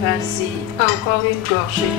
Vas-y, encore une gorgée.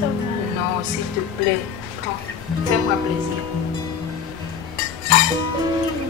Ça va. Non, s'il te plaît, prends. Fais-moi plaisir.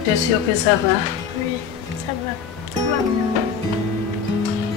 Tu es sûr que ça va? Oui, ça va. Ça va.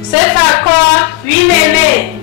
C'est pas quoi? Oui, mémé.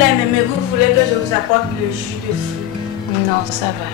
Plaît, mais vous voulez que je vous apporte le jus de fruits Non, ça va.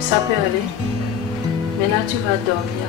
Ça peut aller. Maintenant, tu vas dormir.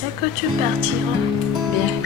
Dès que tu partiras. Bien.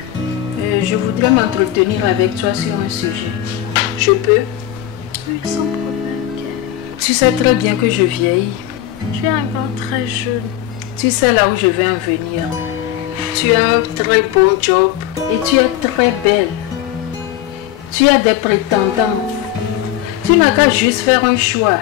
Euh, je voudrais m'entretenir avec toi sur un sujet. Je peux? Oui, sans problème. Tu sais très bien que je vieillis. Tu es encore très jeune. Tu sais là où je vais en venir. Tu as un très bon job et tu es très belle. Tu as des prétendants. Tu n'as qu'à juste faire un choix.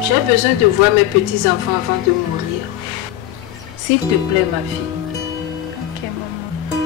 J'ai besoin de voir mes petits-enfants avant de mourir. S'il te plaît, ma fille. Ok, maman.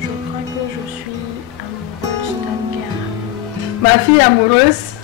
Je crois que je suis amoureuse d'un gars. Ma fille amoureuse?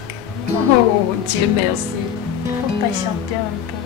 Oh, Dieu merci. Il faut patienter un peu.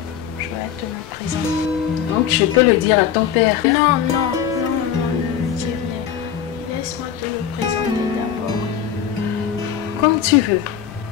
Le. Donc, je peux le dire à ton père. Non, non, non, non, ne me dis rien. Laisse-moi te le présenter d'abord. Comme tu veux.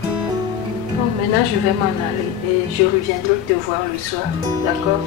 Bon, maintenant, je vais m'en aller et je reviendrai te voir le soir. D'accord?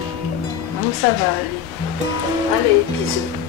Donc, ça va aller. Allez, bisous.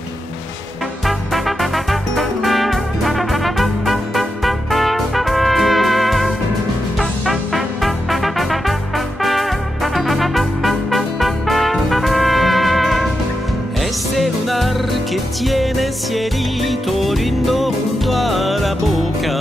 Que tiene cielito lindo junto a la boca.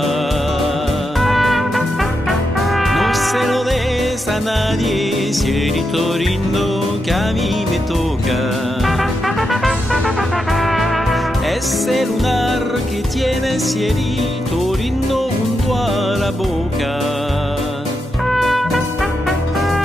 No se lo des a nadie, cielito lindo que a mí me toca. Ese lunar que tiene cielito lindo junto a la boca.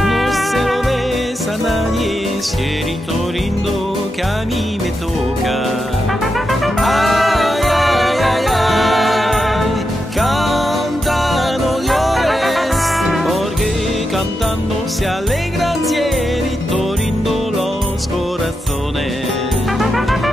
No se lo des a nadie, cielito lindo que a mí me toca. Ay, ay, ay, ay, canta, no llores, porque cantando se alegran cielito lindo los corazones.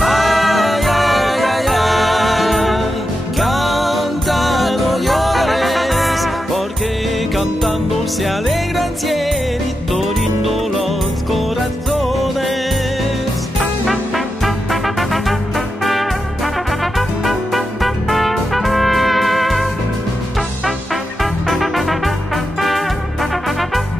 Ay, ay, ay, ay, canta, no llores, porque cantando se alegran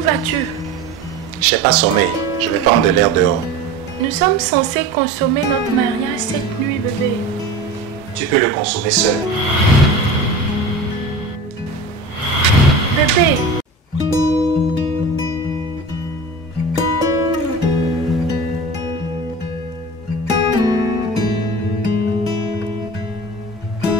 Où vas-tu? Je n'ai pas sommeil. Je vais prendre de l'air dehors. Nous sommes censés consommer notre mariage cette nuit, bébé. Tu peux le consommer seul.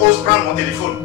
Oses prendre mon téléphone.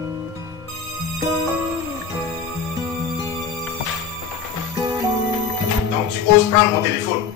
Donc tu oses prendre mon téléphone.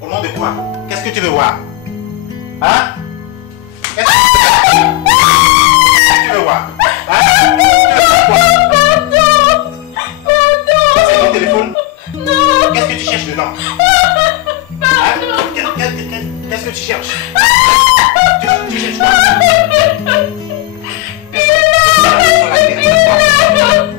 Au nom de quoi Qu'est-ce que tu veux voir?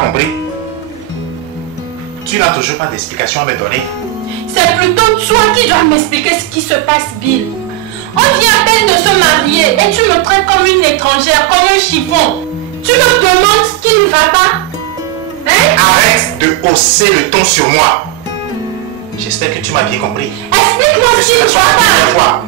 Compris Tu n'as toujours pas d'explication à me donner C'est plutôt toi qui dois m'expliquer ce qui se passe, Bill. On vient à peine de se marier et tu me traites comme une étrangère, comme un chiffon. Tu me demandes ce qui ne va pas Hein? Arrête de hausser le ton sur moi. J'espère que tu m'as bien compris. Explique-moi ce qui ne va pas.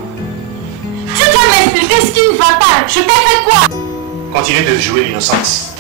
Tu dois m'expliquer ce qui ne va pas. Je t'ai fait quoi? Continue de jouer l'innocence.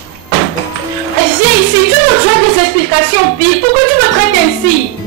Viens ici, tu me dois des explications, Bill. Pourquoi tu me traites ainsi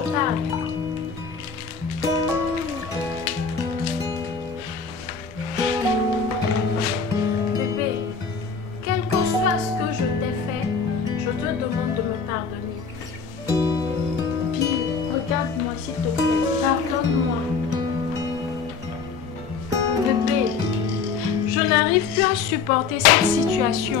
supporter cette situation.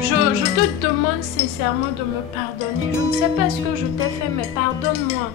Je, te demande sincèrement de me pardonner. Je ne sais pas ce que je t'ai fait, mais pardonne-moi.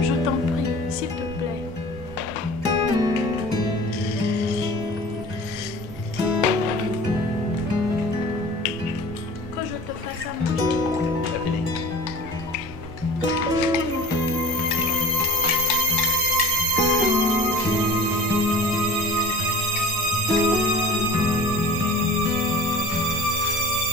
Je t'en prie, s'il te plaît.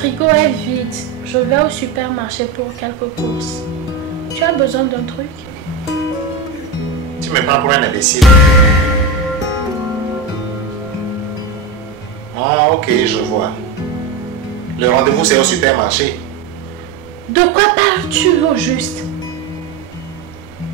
Frigo est vide. Je vais au supermarché pour quelques courses. Tu as besoin d'un truc? Tu me prends pour un imbécile. Ah, ok, je vois. Le rendez-vous, c'est au supermarché. De quoi parles-tu au juste?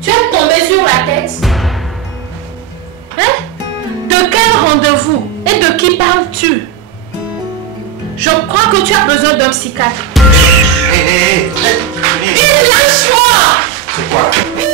Tu es tombé sur la tête? Hein? De quel rendez-vous Et de qui parles-tu? Je crois que tu as besoin d'un psychiatre. Hé, hé, hé. Lâche-moi C'est quoi?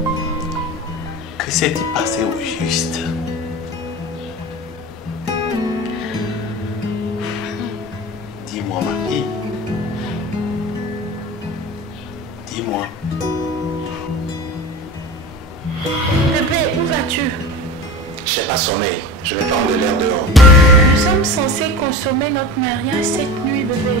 Je vais prendre de l'air dehors. Nous sommes censés consommer notre mariage cette nuit, bébé.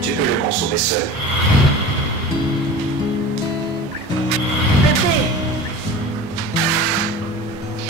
Tu peux le consommer seul. Bébé.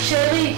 Chérie.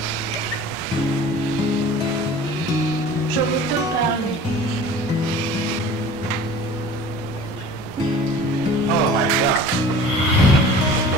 Je veux te parler. Oh my God.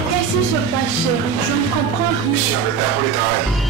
Qu'est-ce qui se passe, chérie? Je ne comprends rien. Je suis pour le travail.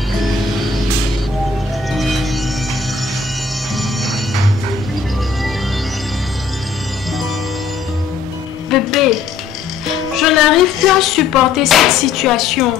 Je n'arrive plus à supporter cette situation.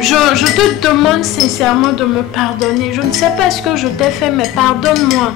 Je te demande sincèrement de me pardonner. Je ne sais pas ce que je t'ai fait, mais pardonne-moi.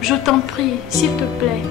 Je t'en prie, s'il te plaît.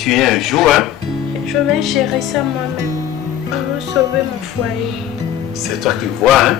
Te tuer un jour, hein Je vais gérer ça moi-même. Je veux sauver mon foyer. C'est toi qui vois, hein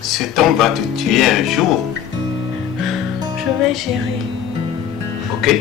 Cet homme va te tuer un jour, Je vais gérer. ok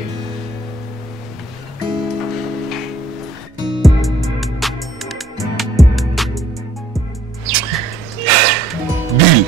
Bill,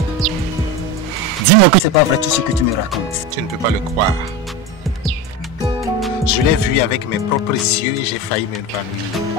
dis-moi que c'est pas vrai tout ce que tu me racontes. Tu ne peux pas le croire. Je l'ai vu avec mes propres yeux et j'ai failli m'évanouir.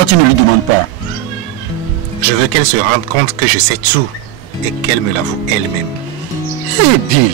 Pourquoi tu ne lui demandes pas Je veux qu'elle se rende compte que je sais tout et qu'elle me l'avoue elle-même. Hé Bill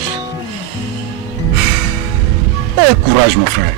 Eh, courage mon frère.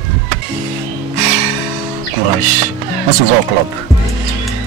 Courage. On se voit au club.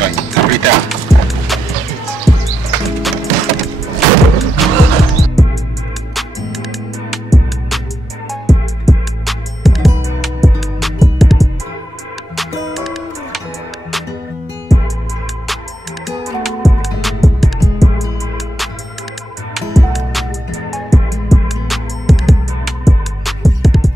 Ouais, à plus tard.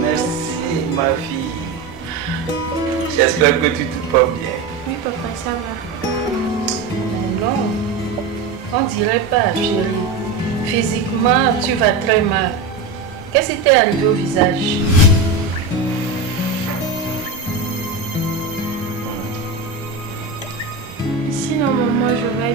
Merci, ma fille. J'espère que tu te portes bien. Oui, papa, ça va. Non, on dirait pas, chérie. Physiquement, tu vas très mal. Qu'est-ce qui t'est arrivé au visage?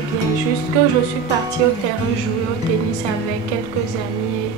Bien. Juste que je suis partie au terrain jouer au tennis avec quelques amis et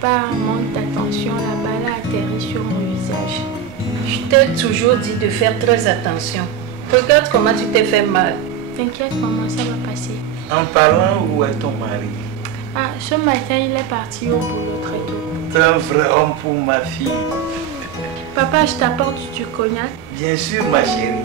par manque d'attention, la balle a atterri sur mon visage. Je t'ai toujours dit de faire très attention. Regarde comment tu t'es fait mal. T'inquiète, maman, ça va passer. En parlant, où est ton mari? Ah, ce matin, il est parti au boulot très tôt. T'es un vrai homme pour ma fille. Papa, je t'apporte du cognac. Bien sûr, ma chérie.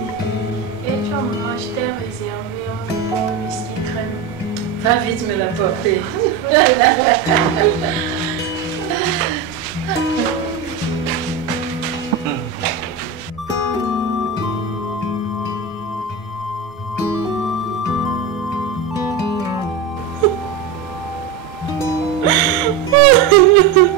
Et toi, maman, je t'ai réservé Va vite me l'apporter.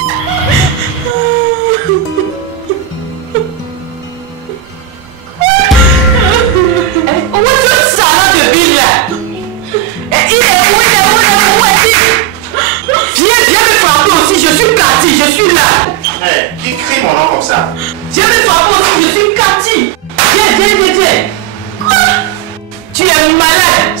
Tu es malade.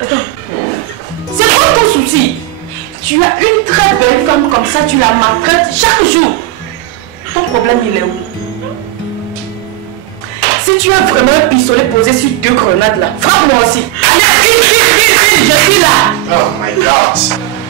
Attends. C'est quoi ton souci? Tu as une très belle femme comme ça, tu la maltraites chaque jour. Ton problème, il est où? Si tu as vraiment un pistolet posé sur deux grenades là, frappe-moi aussi. Allez, vite, vite, vite, vite, je suis là. Oh my god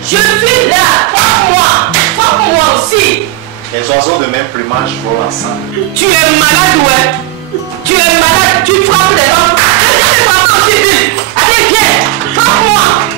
Je suis là. Frappe-moi. Frappe-moi aussi. Les oiseaux de même plumage volent ensemble. Tu es malade, ouais. Tu es malade. Tu frappes les vite. Allez, viens. Frappe-moi.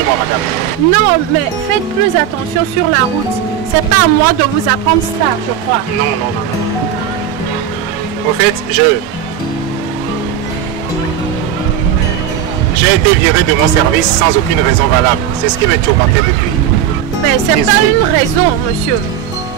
Pardonnez-moi, madame. Non, mais faites plus attention sur la route. C'est pas à moi de vous apprendre ça, je crois. Non, non, non, non. Au fait, je... J'ai été viré de mon service sans aucune raison valable. C'est ce qui me tourmentait depuis. Mais c'est pas une raison, monsieur.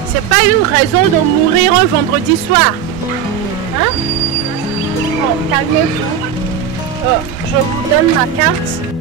C'est pas une raison de mourir un vendredi soir. Hein Bon, calmez-vous. Euh, je vous donne ma carte.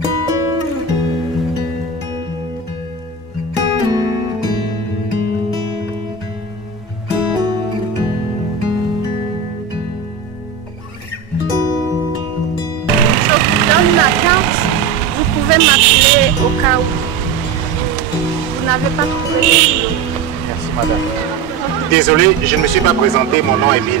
Désolé, je ne me suis pas présenté. Mon nom est Bill.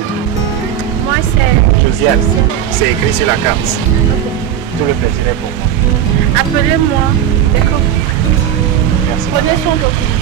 Moi, c'est... Josiane. C'est écrit sur la carte. Tout le plaisir est pour moi. Appelez-moi. D'accord. Merci. Prenez soin de vous.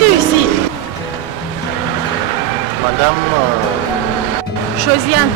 Ici? Madame... euh, Josiane,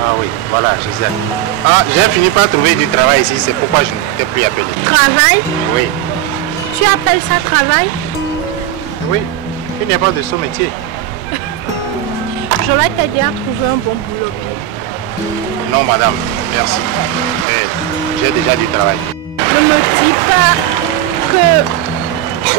Ah oui, voilà, Josiane. Ah, j'ai fini par trouver du travail ici, c'est pourquoi je ne t'ai plus appelé. travail? Oui, Tu appelles ça travail? Oui. Il n'y a pas de sous métier. Je vais t'aider à trouver un bon boulot. Non, madame, merci. Eh, J'ai déjà du travail. Ne me dis pas que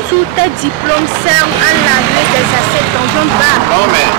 tous tes diplômes servent à laver des assiettes dans un bar. Non, mais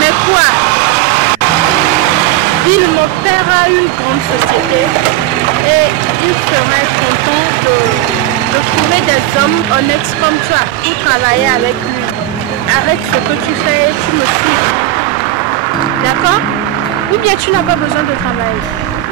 Mais quoi? Il mon père a une grande société et il serait content de, de trouver des hommes honnêtes comme toi pour travailler avec lui. Arrête ce que tu fais et tu me suis. D'accord? Ou bien tu n'as pas besoin de travailler.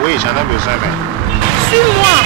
oui, j'en ai besoin, mais... Suis-moi.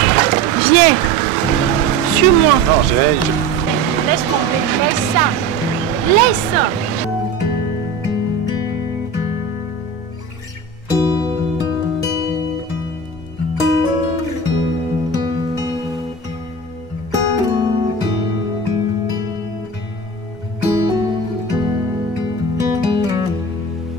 Viens. Suis-moi. Non, je vais... je- Laisse tomber. Laisse ça. Laisse ça.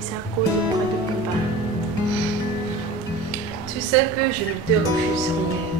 Sa cause auprès de papa. Tu sais que je ne te refuse rien.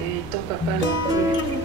Et ton papa non plus.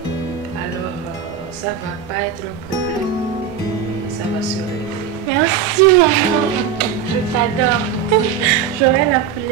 Alors, euh, ça va pas être un problème. Ça va se régler. Merci maman, je t'adore. Je vais l'appeler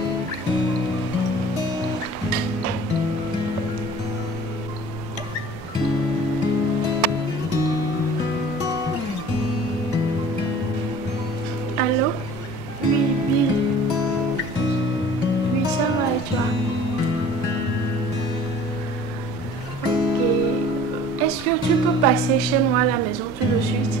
chez moi à la maison tout de suite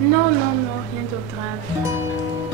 Non, non, non, rien de grave.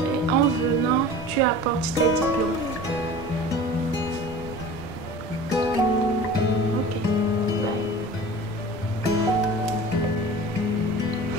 Et en venant, tu apportes tes diplômes.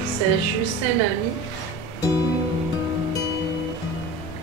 C'est juste un ami.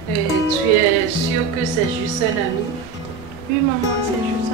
Et tu es sûr que c'est juste un ami? Oui, maman, c'est juste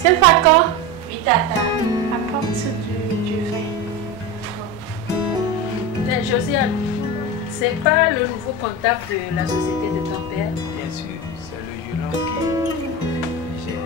C'est le facon Oui, tata. Apporte du, du vin? Josiane, c'est pas le nouveau comptable de la société de ton père? Bien sûr, c'est le Yolande qui j'ai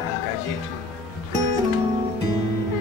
engagé tout.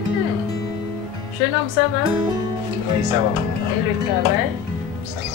Mhm. Jeune homme, ça va? Oui, ça va. Et le travail? Ça va.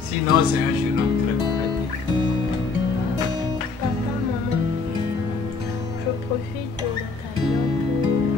Sinon, c'est un jeune homme profite de l'occasion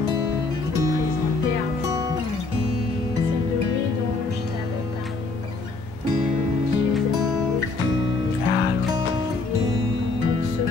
pour me présenter à vous. C'est de lui dont je t'avais parlé. Je suis amoureuse.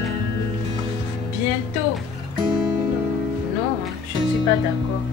Bientôt Non, Non, hein, je ne suis pas d'accord.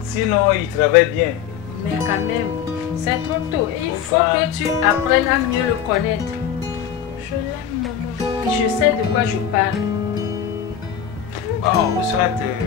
Sinon, il travaille bien. Mais quand même, c'est trop tôt. Et il faut que tu apprennes à mieux le connaître. Je sais de quoi je parle. Bon, ou soit euh,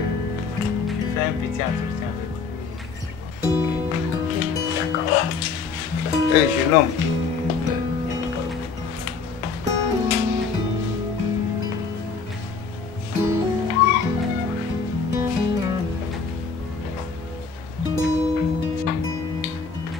je fais un petit entretien avec lui. D'accord. Eh, jeune homme.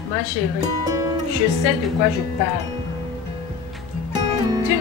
Ma chérie, je sais de quoi je parle.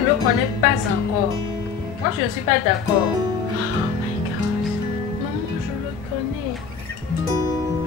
Ne le connais pas encore. Moi, je ne suis pas d'accord. Oh my God. Maman, je le connais.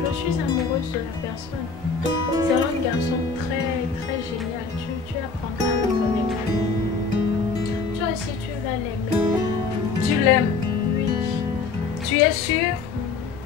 Je suis amoureuse de la personne. C'est un garçon très, très génial. Tu, tu apprendras à le connaître. Toi aussi, tu vas l'aimer. Tu l'aimes. Oui. Tu es sûr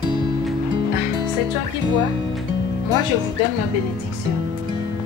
Ah, C'est toi qui vois. Moi, je vous donne ma bénédiction.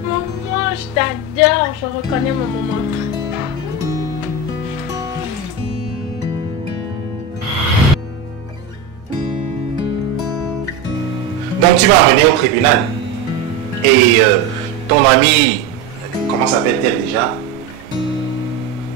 Maman, je t'adore. Je reconnais mon maman. Donc tu m'as amené au tribunal. Et euh, ton amie, comment s'appelle-t-elle déjà?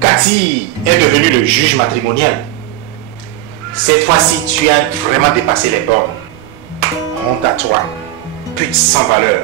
Cathy est devenue le juge matrimonial. Cette fois-ci, tu as vraiment dépassé les bornes. Honte à toi, pute sans valeur.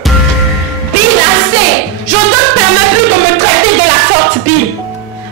Bill, assez Je ne te permets plus de me traiter de la sorte, Bill.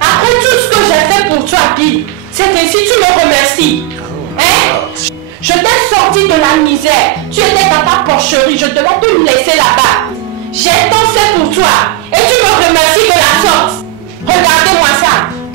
Après tout ce que j'ai fait pour toi, Bill, c'est ainsi tu me remercies. Hein? Je t'ai sorti de la misère. Tu étais dans ta porcherie. Je devais tout laisser là-bas. J'ai tant fait pour toi. Et tu me remercies de la sorte. Regardez-moi ça.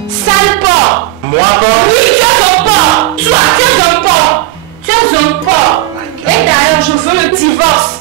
Sale porc. Moi, bon, Oui, tu es un porc. Toi, tu es un porc. Tu es un porc. Et d'ailleurs, je veux le divorce.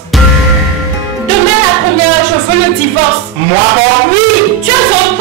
Demain, la première heure, je veux le divorce. moi, bon. Oui, tu es un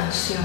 attention.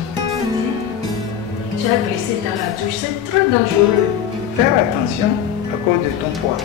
Tu as glissé dans la douche, c'est très dangereux. Faire attention à cause de ton poids.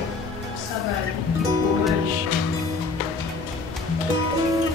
Ça va aller. Courage.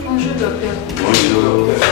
Bonjour, docteur. Bonjour, docteur.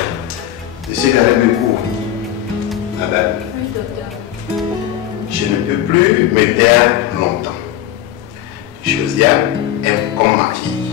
Je suis Gary Mekou. Madame, Oui, docteur. je ne peux plus me taire longtemps. Josiane est comme ma fille.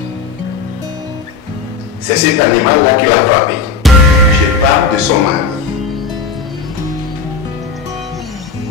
C'est cet animal-là qui l'a frappé. De son mari.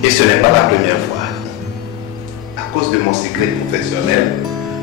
Et ce n'est pas la première fois. À cause de mon secret professionnel,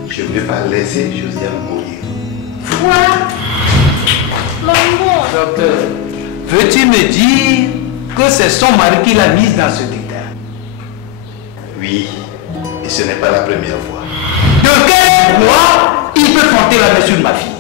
je ne peux pas laisser Josiane mourir. Quoi? Maman Docteur, veux-tu me dire que c'est son mari qui l'a mise dans ce état? Oui, et ce n'est pas la première fois. De quel droit il peut porter la main sur ma fille?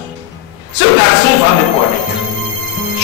Ce garçon va me connaître.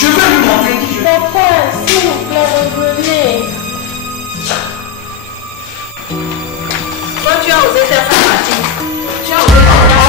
Je vais lui montrer qui je suis. Papa, s'il vous plaît, revenez. Toi, tu as osé faire ça, Mathilde. Tu as osé faire ça.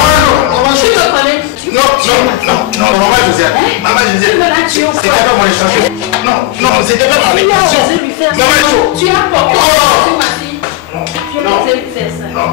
Tu me connais Tu Non, non, non, non, maman Josiane. Maman Tu Josiane. me l'as tué au C'était pas mon intention. Non, non, c'était pas mon Tu as intention. osé lui faire ça. Maman Joe. Tu as porté Oh. Non, Tu as non. osé lui faire ça. Non.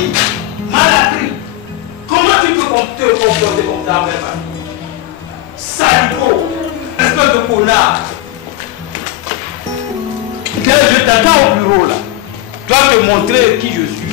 Que Comment tu peux te comporter comme ça avec Saligo, espèce de connard. Je t'attends au bureau là, tu dois te montrer qui je suis.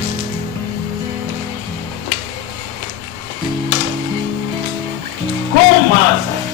Comment ça?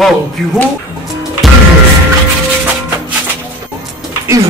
Si je le vois au bureau, il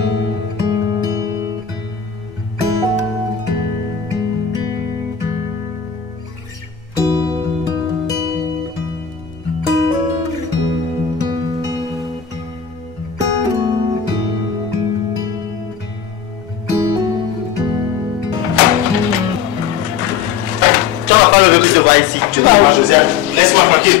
Tu vas voir Josiane. Laisse-moi tranquille.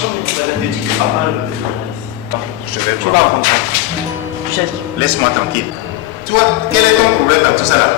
Comme vous avez dit, tu vas pas le Je vais Tu vas voir. comprendre. Chef, Laisse-moi tranquille. Toi, quel est ton problème dans tout ça là?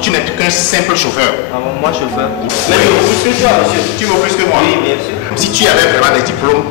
Tu n'es qu'un simple chauffeur. maman, moi chauffeur. Mais je vous plus que toi, monsieur. Tu vaux plus que moi. Oui, bien sûr. Si tu avais vraiment des diplômes,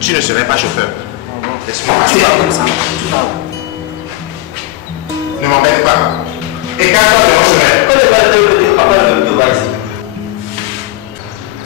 tu ne serais pas chauffeur. Laisse-moi Tu vas comme ça. Tu vas où? Ne m'embête pas. Écarte-toi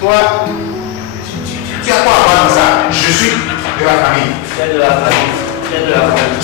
Toi, tu, tu- tu as quoi à voir dans ça? Je suis de la famille. Viens de la famille. Viens de la famille.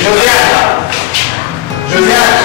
Josiane Josiane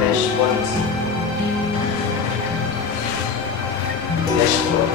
Lèche-moi ici. Lèche-moi.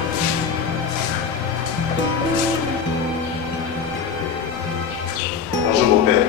Bonjour mon père.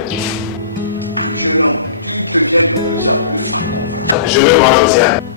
Je veux voir Josiane.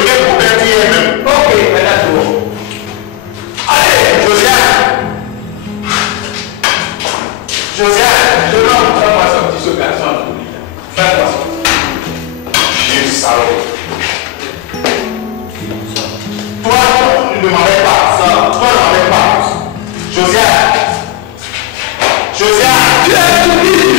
again.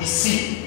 E se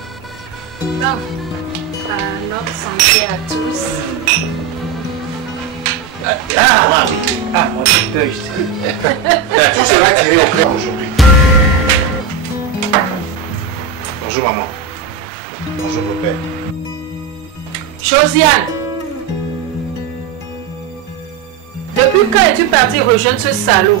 Jeune ce salaud.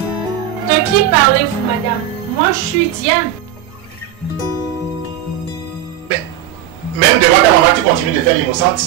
De qui parlez-vous, madame? Moi, je suis Diane. Mais, même devant ta maman, tu continues de faire l'innocente.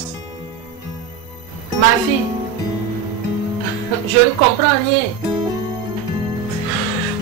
Ma fille, je ne comprends rien.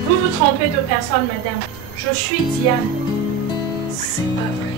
Vous vous trompez de personne, madame. Je suis Diane. C'est pas vrai.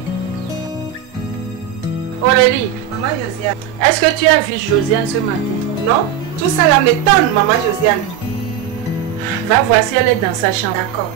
Aurélie. Maman Josiane. Est-ce que tu as vu Josiane ce matin? Non. Tout ça là m'étonne, maman Josiane. Va voir si elle est dans sa chambre. D'accord.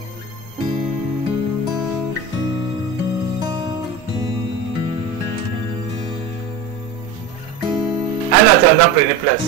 En attendant, prenez place.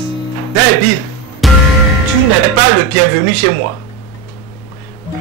Dave, Bill, tu n'es pas le bienvenu chez moi.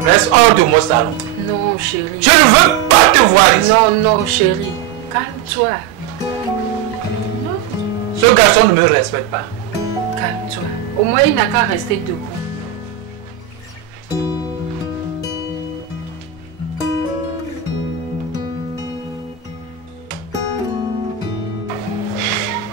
Reste hors de mon salon? Non, chérie. Je ne veux pas te voir ici. Non, non, chérie. Calme-toi. Ce garçon ne me respecte pas. Calme-toi. Au moins, il n'a qu'à rester debout.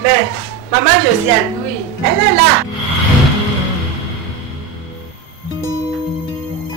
Mais, maman Josiane, Oui. elle est là.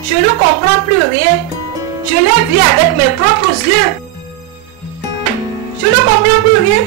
Je ne comprends plus rien. Je l'ai vu avec mes propres yeux. Je ne comprends plus rien.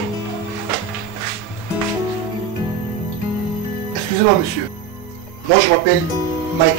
Excusez-moi, monsieur. Moi, je m'appelle Mike.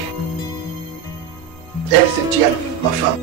Elle, c'est Diane, ma femme.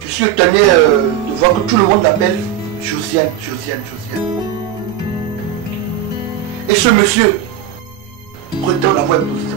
Je suis étonné euh, de voir que tout le monde l'appelle Josiane, Josiane, Josiane. Et ce monsieur prétend l'avoir épousé, ça.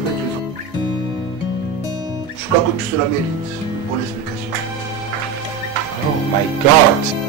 Je crois que tout cela mérite une bonne explication. Oh my God.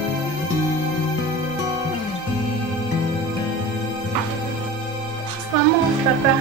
Papa.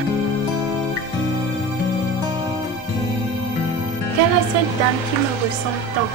Quelle est cette dame qui me ressemble tant?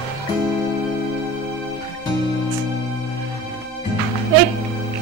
Et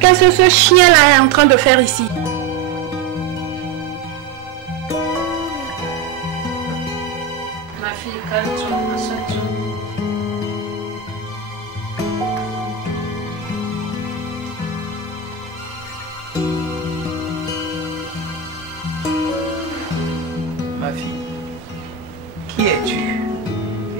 qu'est-ce que ce chien-là est en train de faire ici?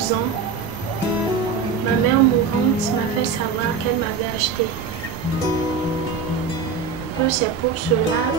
12 ans, ma mère mourante m'a fait savoir qu'elle m'avait acheté. C'est pour cela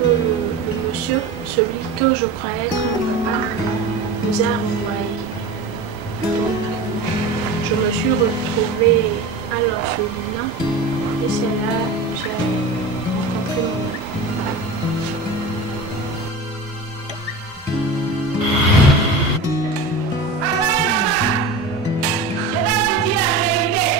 que le, monsieur, celui que je croyais être mon papa, nous a renvoyés. Donc, je me suis retrouvée à l'orphelinat et c'est là que j'ai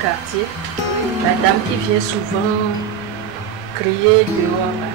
quartier La dame qui vient souvent crier dehors. là.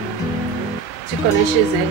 Tu connais chez elle?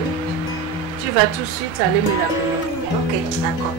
Tu vas tout de suite aller me l'appeler. ok, d'accord.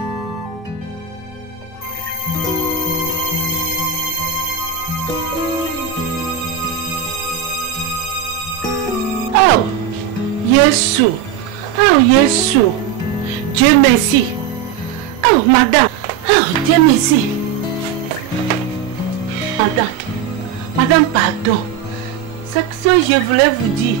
Je voulais vous dire.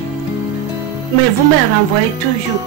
Mais vous me renvoyez toujours.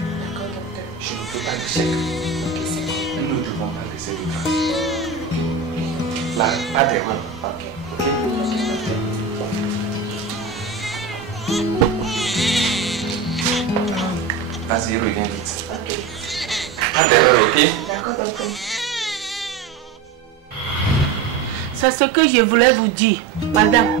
Je voulais vous dire, madame.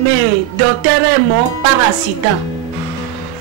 Mais docteur est mort par accident.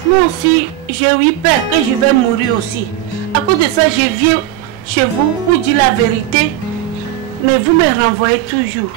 Moi aussi, j'ai eu peur que je vais mourir aussi. À cause de ça, je viens chez vous pour dire la vérité. Mais vous me renvoyez toujours.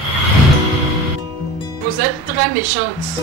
Vous êtes très méchante.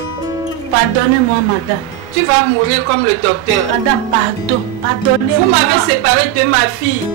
Pardonnez-moi, madame. Tu vas mourir comme le docteur. Madame, pardon. Pardonnez-moi. Vous m'avez séparé de ma fille.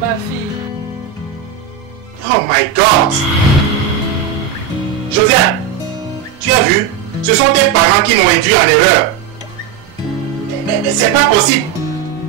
Ma fille. Oh my God Josiane, tu as vu? Ce sont tes parents qui m'ont induit en erreur. Mais, mais c'est pas possible.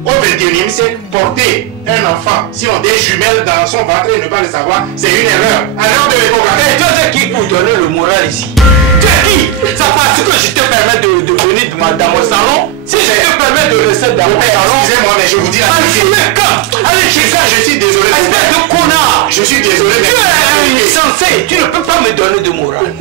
Au 21e siècle, porter un enfant, sinon des jumelles dans son ventre et ne pas le savoir, c'est une erreur. L'heure de l'échographie. toi, c'est qui pour donner le moral ici Tu es qui Ça parce que je te permets de, de venir dans, mon salon Si je te permets de rester dans mon salon. Excusez-moi, mais je vous dis la vérité. Allez, chez ça, je suis désolé. Espèce de connard Je suis désolé, mais. Tu es insensé, tu ne peux pas me donner de moral.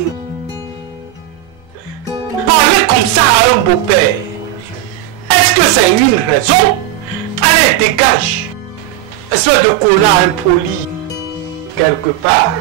Parler comme ça à un beau-père, est-ce que c'est une raison? Allez, dégage Espèce de connard impoli. Quelque part,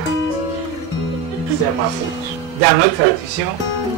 c'est ma faute. Dans notre tradition,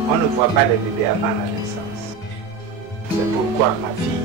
on ne voit pas les bébés avant la naissance. C'est pourquoi ma fille,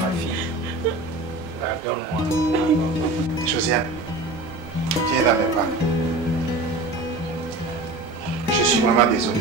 ma fille, pardonne-moi. Josiane, viens dans mes bras. Je suis vraiment désolé.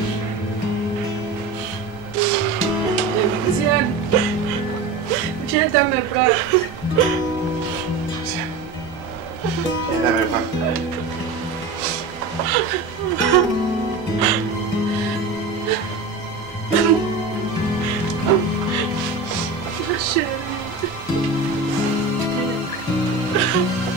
Diane, viens dans mes bras. Viens dans mes bras.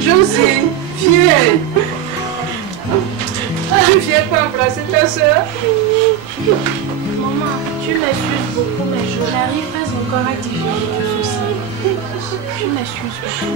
Josie, viens. Tu viens pas embrasser ta soeur Maman, tu m'excuses beaucoup, mais je n'arrive pas encore à digérer tout ceci. Tu m'excuses beaucoup.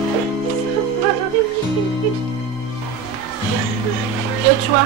Et toi,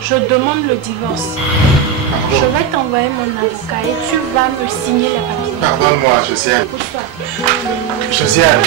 je demande le divorce. Je vais t'envoyer mon avocat et tu vas me signer les papiers. Pardonne-moi, Josiane. Josiane.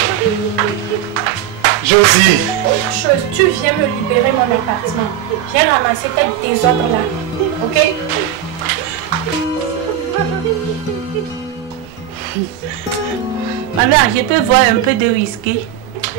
Josie. Autre chose, tu viens me libérer mon appartement. Viens ramasser tes désordres là. Ok? Madame, je peux voir un peu de whisky.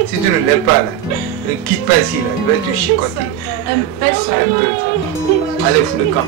Si tu ne l'aimes pas, là, ne quitte pas ici, là, il va te chicoter. Un peu Un seulement. peu. Allez, fous le camp.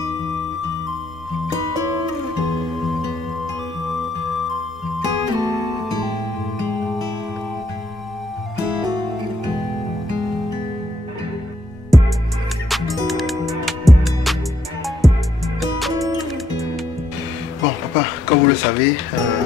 Savez, euh,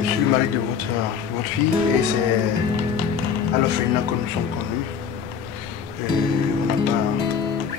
je suis le mari de votre, votre fille et c'est à l'orphelinat que nous sommes connus. Et on n'a pas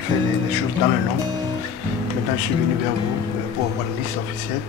fait les, choses dans le nom. Maintenant, je suis venu vers vous euh, pour avoir une liste officielle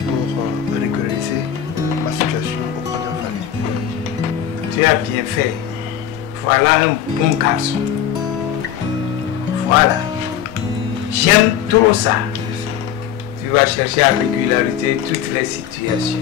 pour euh, régulariser euh, ma situation auprès de la famille. Tu as bien fait. Voilà un bon garçon. Voilà. J'aime trop ça. Vas chercher à régulariser toutes les situations.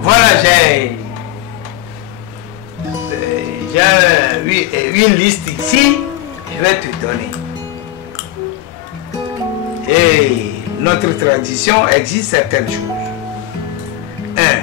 Voilà, j'ai... une liste ici, je vais te donner. Et notre tradition existe certaines choses. Un,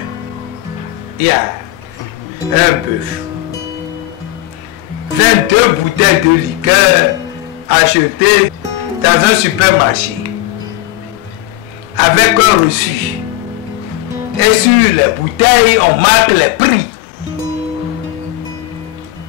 il y a un bœuf, 22 bouteilles de liqueur achetées dans un supermarché avec un reçu. Et sur les bouteilles, on marque les prix.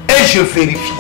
Et je vérifie.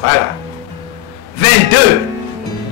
Voilà. 22.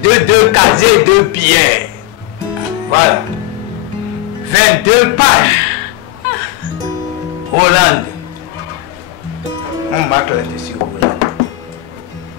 De deux casiers de bière. Voilà. 22 pages. Hollande. On marque là-dessus Hollande.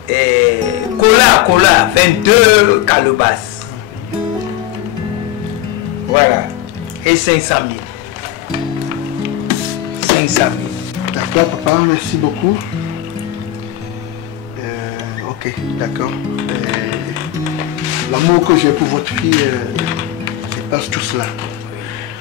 Et cola, cola, 22 calebasses. Voilà. Et 500 000. 500 000. D'accord, papa, merci beaucoup. Euh, ok, d'accord. Euh, L'amour que j'ai pour votre fille euh, dépasse tout cela.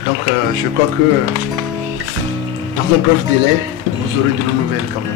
Donc, euh, je crois que euh, dans un bref délai, vous aurez de nos nouvelles quand même.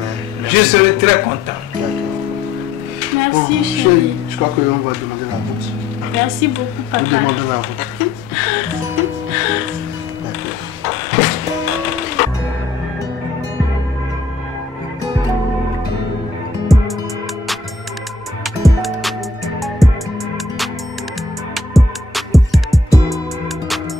Ouais, Je serai très content. Merci, Bon, chérie. je crois qu'on va demander la route. Merci beaucoup, Vous papa. demandez la route.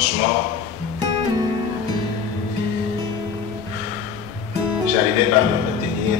Franchement, j'arrivais pas à me retenir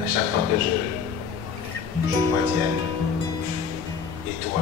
à chaque fois que je, je vois Diane et toi?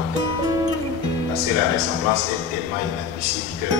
Parce que la ressemblance est tellement inadmissible que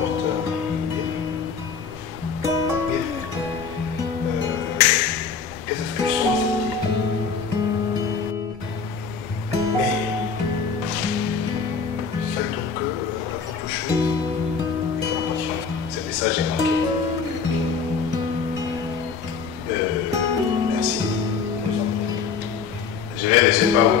Je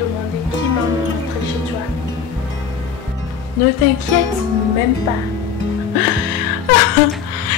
demander qui m'a montré Ne t'inquiète même pas.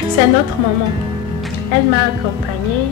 C'est notre maman. Elle m'a accompagnée,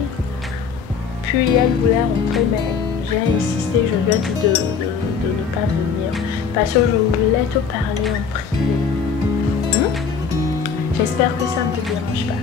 puis elle voulait rentrer, mais j'ai insisté, je lui ai dit de, ne pas venir parce que je voulais te parler en privé. Hmm? J'espère que ça ne te dérange pas.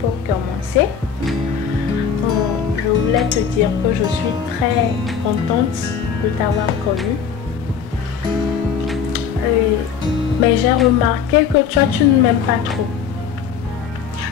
Pour commencer, voulais te dire que je suis très contente de t'avoir connu. Et- mais j'ai remarqué que toi, tu ne m'aimes pas trop.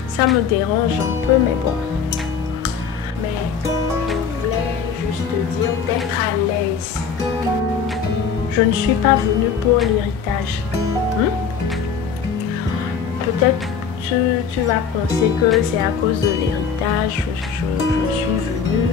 Ça me dérange un peu, mais bon. Mais je voulais juste te dire d'être à l'aise. Je ne suis pas venue pour l'héritage. Hmm? Peut-être tu, vas penser que c'est à cause de l'héritage que je, suis venue.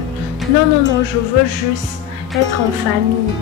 Non, non, non, je veux juste être en famille.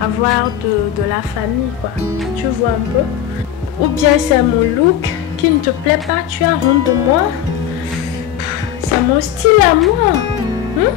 Avoir de, de la famille, quoi. Tu vois un peu? Ou bien c'est mon look qui ne te plaît pas, tu as honte de moi? C'est mon style à moi. Hmm?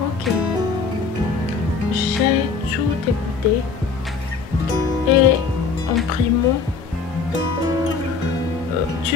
Ok. J'ai tout écouté. Et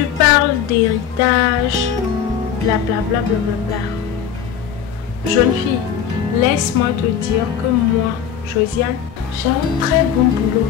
tu parles d'héritage, blablabla, blablabla. Jeune fille, laisse-moi te dire que moi, Josiane, j'ai un très bon boulot.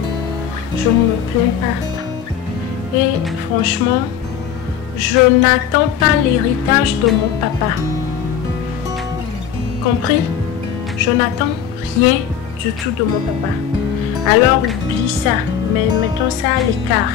Je ne me plains pas. Et franchement, je n'attends pas l'héritage de mon papa. Compris? Je n'attends rien du tout de mon papa. Alors oublie ça, mais mettons ça à l'écart.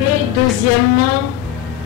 Et deuxièmement,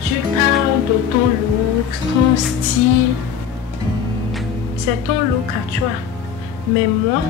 tu parles de ton look, ton style. C'est ton look à toi. Mais moi,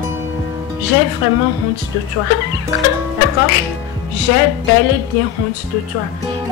j'ai vraiment honte de toi. D'accord? J'ai bel et bien honte de toi.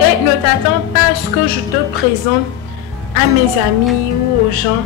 Et ne t'attends pas à ce que je te présente à mes amis ou aux gens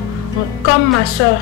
comme ma soeur.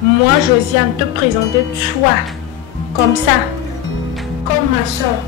Moi, Josiane, te présenter toi comme ça, comme ma soeur.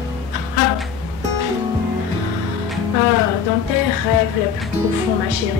Ah, dans tes rêves les plus profonds, ma chérie.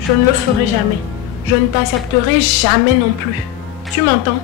Je ne le ferai jamais. Je ne t'accepterai jamais non plus. Tu m'entends?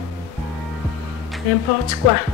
N'importe quoi.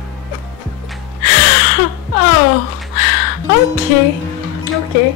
Oh, ok, ok.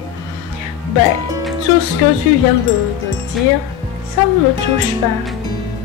Ben, tout ce que tu viens de, dire, ça ne me touche pas.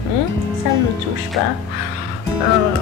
Hmm? Ça ne me touche pas. Euh,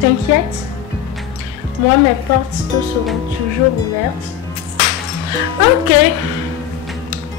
T'inquiète, moi mes portes te seront toujours ouvertes. Ok,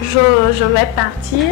je, je vais partir.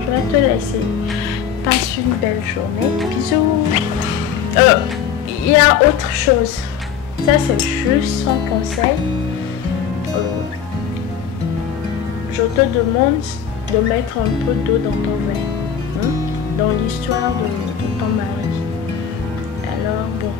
Je vais te laisser. Passe une belle journée. Bisous. Euh, Il y a autre chose. Ça, c'est juste un conseil. Euh, je te demande de mettre un peu d'eau dans ton vin. hein, dans l'histoire de, de ton mari. Alors, bon,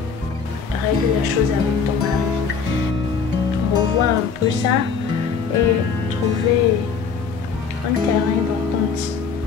règle les choses avec ton mari. Revois un peu ça et trouver un terrain d'entente.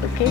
Ok?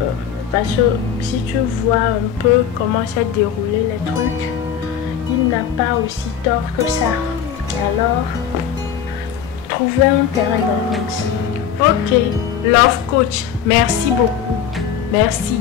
Euh, Parce que si tu vois un peu comment s'est déroulé les trucs, il n'a pas aussi tort que ça. Alors, trouver un terrain d'entente. Ok, love coach, merci beaucoup. Merci.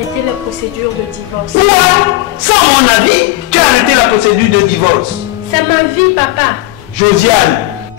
Arrêté les procédures de divorce. Quoi Sans mon avis, tu as arrêté la procédure de divorce? C'est ma vie, papa. Josiane,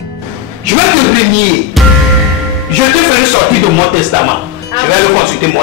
je vais te prévenir. Je te ferai sortir de mon testament. Je vais le consulter mon,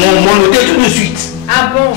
mon, mon notaire tout de suite. Ah bon?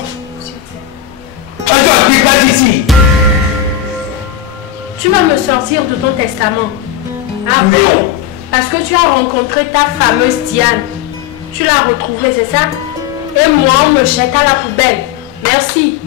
Attends, dégage ici. Tu vas me sortir de ton testament. Ah bon? Parce que tu as rencontré ta fameuse Diane. Tu l'as retrouvée, c'est ça? Et moi, on me jette à la poubelle. Merci.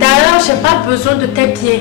D'ailleurs, j'ai pas besoin de tes biens.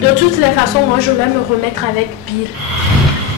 De toutes les façons, moi, je vais me remettre avec Bill.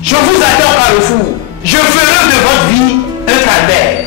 Je vous attends par le four. Je ferai de votre vie un calvaire.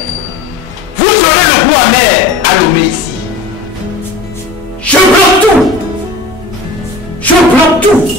Vous serez le goût amer à l'homme ici. Je bloque tout. Je bloque tout.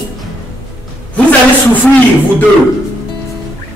Vous allez souffrir, vous deux.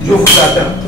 Je vous attends.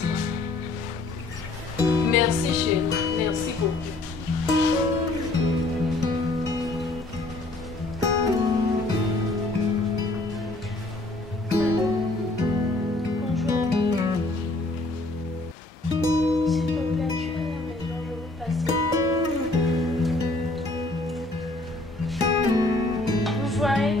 Vous voyez,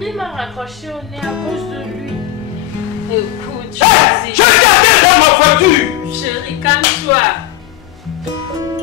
il m'a raccroché au nez à cause de lui. Écoute, Hey, Josie. je dans ma voiture. Chérie, calme-toi.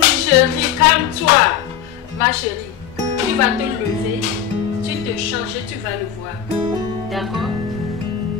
Chérie, calme-toi. Ma chérie, tu vas te lever, tu te changer, tu vas le voir. D'accord?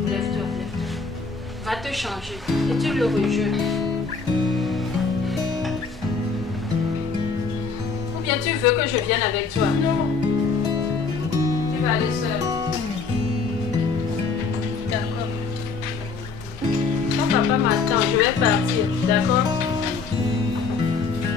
Lève-toi, lève-toi. Va te changer et tu le rejoins. Tu veux que je vienne avec toi Non. Tu vas aller seule. D'accord. Ton papa m'attend, je vais partir. D'accord?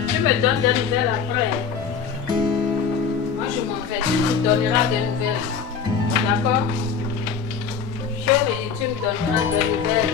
Tu me donnes des nouvelles après. Moi, je m'en vais. Tu me donneras des nouvelles. D'accord? Chérie, tu me donneras des nouvelles.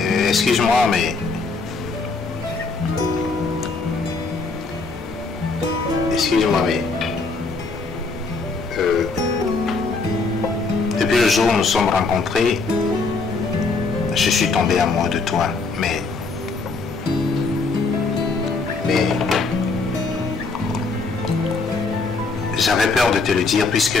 Puisque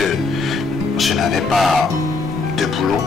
je n'avais pas de boulot.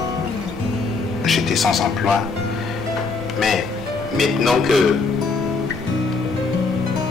J'étais sans emploi. Mais maintenant que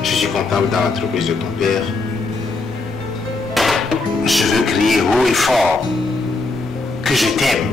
je suis comptable dans l'entreprise de ton père, je veux crier haut et fort que je t'aime.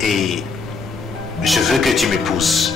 Et je veux que tu m'épouses.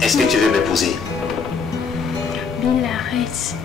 Est-ce que tu veux m'épouser? Bill.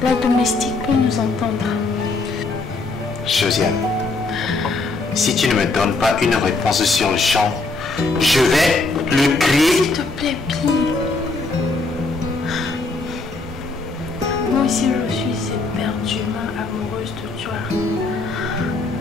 La domestique peut nous entendre. Josiane, si tu ne me donnes pas une réponse sur le champ, je vais le crier. S'il te plaît, Bill. Moi aussi, je suis éperdument amoureuse de toi.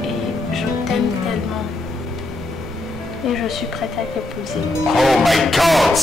Et je t'aime tellement. Et je suis prête à t'épouser. Oh my God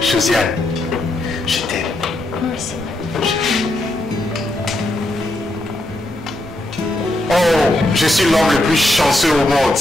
Josiane, je t'aime. Moi aussi. Oh, je suis l'homme le plus chanceux au monde.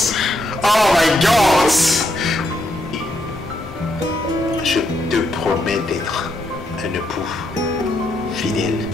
Oh my God Je te promets d'être un époux fidèle.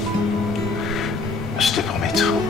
Je te promets tout.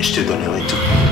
Je te donnerai tout.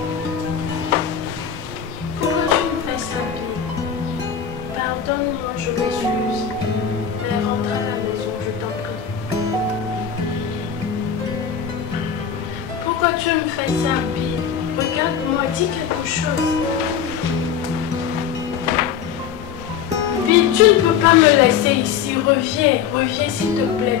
Tu ne peux pas me laisser ici. Reviens, reviens s'il te plaît.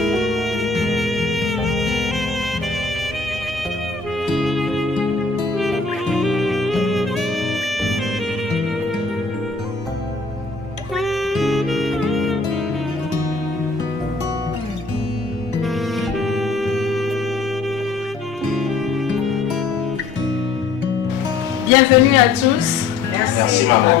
Bienvenue à tous. Merci, maman.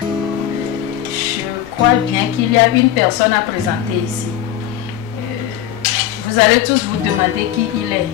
Je crois bien qu'il y a une personne à présenter ici. Euh, Vous allez tous vous demander qui il est.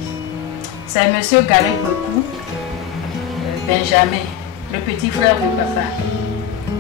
C'est Monsieur Gareth Bekou, euh, Benjamin, le petit frère de papa.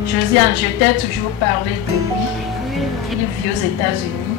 Josiane, je t'ai toujours parlé de lui. Il vit aux États-Unis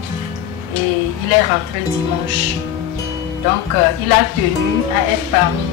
et il est rentré dimanche. Donc, euh, il a tenu à être parmi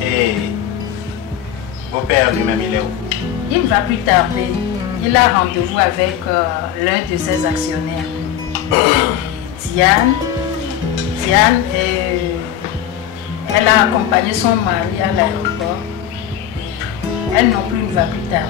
Et vos pères lui-même, il est où Il ne va plus tarder. Il a rendez-vous avec euh, l'un de ses actionnaires. Diane. Diane, euh, elle a accompagné son mari à l'aéroport. Elle non plus ne va plus tarder.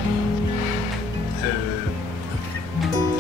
Euh,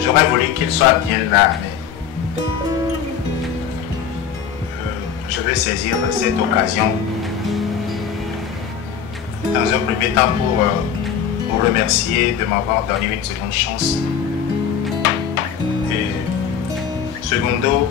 J'aurais voulu qu'il soit bien là, mais je vais saisir cette occasion dans un premier temps pour euh, vous remercier de m'avoir donné une seconde chance. Et secondo,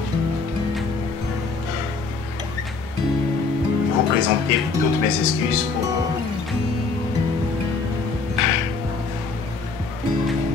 vous présenter toutes mes excuses pour,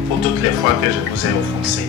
pour toutes les fois que je vous ai offensé.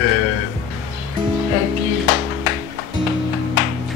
Euh,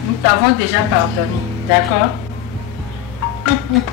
Nous t'avons déjà pardonné, d'accord?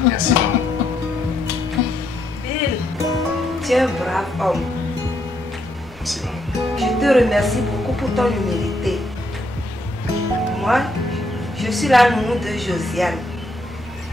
Merci, maman. Bill, tu es un brave homme. Merci, maman. Je te remercie beaucoup pour ton humilité. Moi, je suis la nounou de Josiane.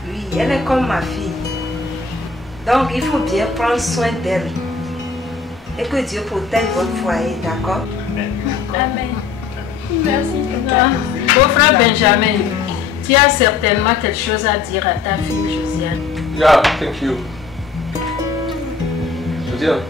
Oui, elle est comme ma fille. Donc, il faut bien prendre soin d'elle. Et que Dieu protège votre foyer, d'accord? Amen. Merci, Beau frère Benjamin, tu as certainement quelque chose à dire à ta fille Josiane. Yeah, thank you. Josiane,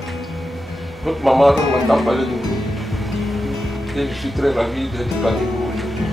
votre maman m'entend parler de vous. Et je suis très ravi d'être parmi vous aujourd'hui.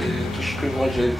Et tout ce que moi j'ai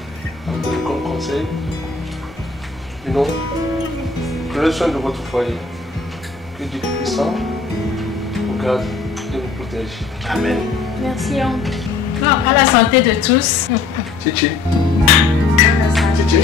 à vous donner comme conseil, you know, prenez soin de votre foyer. Que Dieu puissant vous garde et vous protège. Amen. Merci, à la santé de tous. Chichi. Chichi.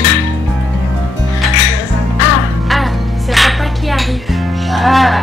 Ah, ah, c'est papa qui arrive. Ah.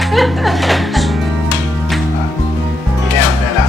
Il est enfin là.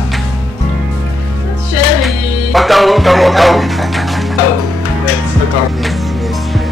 Chérie. Attends, attends, attends. D'accord.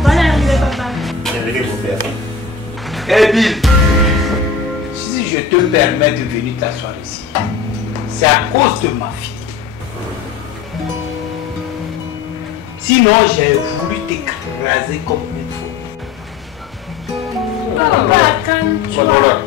Bonne arrivée, papa. Bienvenue, vos pères. Eh Bill, si je te permets de venir t'asseoir ici, c'est à cause de ma fille. Sinon, j'ai voulu t'écraser comme il faut. Papa, calme-toi.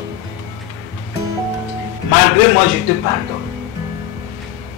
Malgré moi, je te pardonne.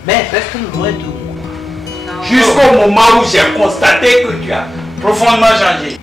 Mais reste loin de moi. Jusqu'au moment où j'ai constaté que tu as profondément changé.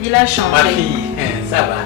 Il a changé. Ma fille, hein, ça va.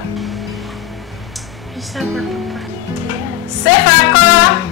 Ça va, papa.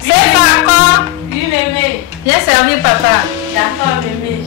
C'est. C'est Paco. Oui, mémé. Viens servir papa. D'accord, mémé.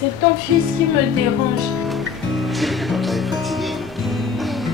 C'est ton fils qui me dérange. Eh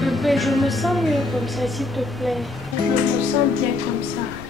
Bébé, ben, je me sens mieux comme ça, s'il te plaît. Je me sens bien comme ça.